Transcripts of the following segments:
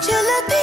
Won't you let me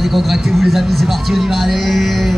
décontractez-vous les amis, c'est parti, on y va, allez.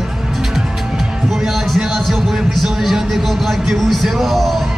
Première accélération, première pression les jeunes, décontractez-vous, c'est bon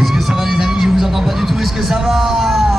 Est-ce que ça va les amis? Je vous entends pas du tout, est-ce que ça va?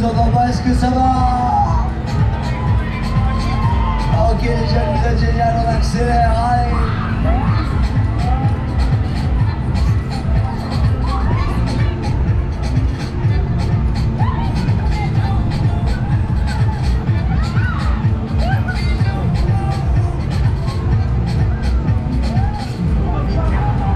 くぞ小林くん様。